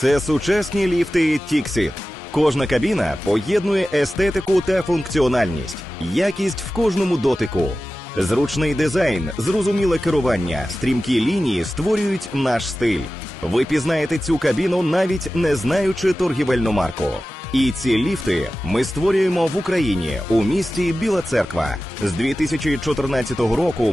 Це сучасні ліфти Тіксі. Кожна кабіна поєднує естетику та функціональність, якість в кожному дотику. Зручний дизайн, зрозуміле керування, стрімкі лінії створюють наш стиль. Ви пізнаєте цю кабіну навіть не знаючи торгівельну марку. І ці ліфти ми створюємо в Україні у місті Біла Церква. З 2014 року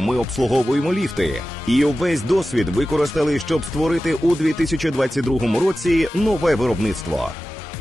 ми обслуговуємо ліфти, і увесь досвід використали, щоб створити у 2022 році нове виробництво.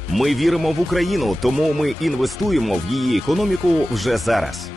Ми віримо в Україну, тому ми інвестуємо в її економіку вже зараз.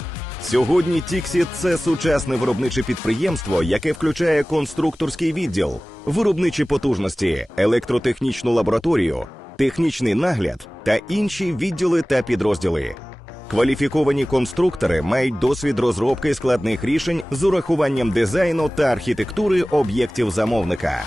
Сьогодні Тіксіт це сучасне виробниче підприємство, яке включає конструкторський відділ, виробничі потужності, електротехнічну лабораторію, технічний нагляд та інші відділи та підрозділи. Кваліфіковані конструктори мають досвід розробки складних рішень з урахуванням дизайну та архітектури об'єктів замовника.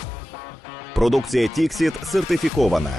Продукція Тіксіт сертифікована.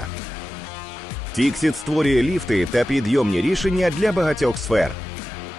Тіксіт створює ліфти та підйомні рішення для багатьох сфер.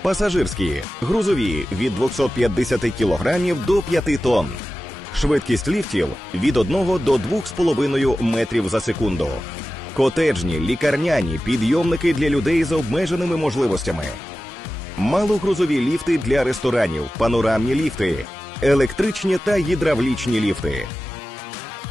Пасажирські, грузові від 250 кг до 5 тонн. Швидкість ліфтів від 1 до 2,5 метрів за секунду. Котеджні, лікарняні, підйомники для людей з обмеженими можливостями. Малогрузові ліфти для ресторанів, панорамні ліфти, електричні та гідравлічні ліфти.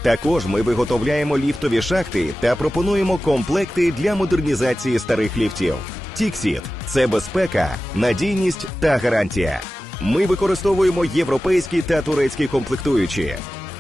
Також ми виготовляємо ліфтові шахти та пропонуємо комплекти для модернізації старих ліфтів. Тіксіт це безпека, надійність та гарантія. Ми використовуємо європейські та турецькі комплектуючі.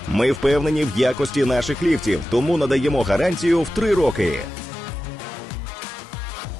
Ми впевнені в якості наших ліфтів, тому надаємо гарантію в три роки.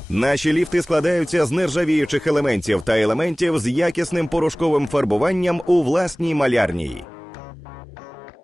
Наші ліфти складаються з нержавіючих елементів та елементів з якісним порошковим фарбуванням у власній малярній.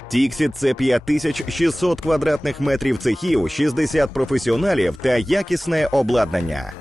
Тіксіт це 5600 квадратних метрів цехів, 60 професіоналів та якісне обладнання.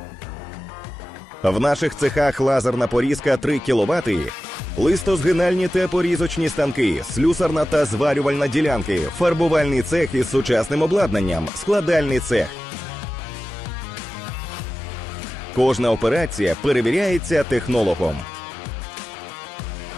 В наших цехах лазерна порізка 3 кВт, листозгинальні та порізочні станки, слюсарна та зварювальна ділянки, фарбувальний цех із сучасним обладнанням, складальний цех. Кожна операція перевіряється технологом.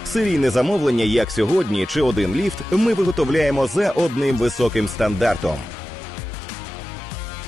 Серійне замовлення, як сьогодні, чи один ліфт, ми виготовляємо за одним високим стандартом.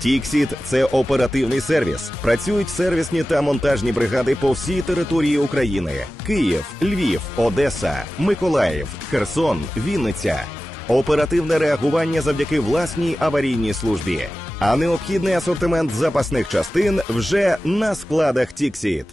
Тіксіт це оперативний сервіс. Працюють сервісні та монтажні бригади по всій території України: Київ, Львів, Одеса, Миколаїв, Херсон, Вінниця. Оперативне реагування завдяки власній аварійній службі. А необхідний асортимент запасних частин вже на складах Тіксіт.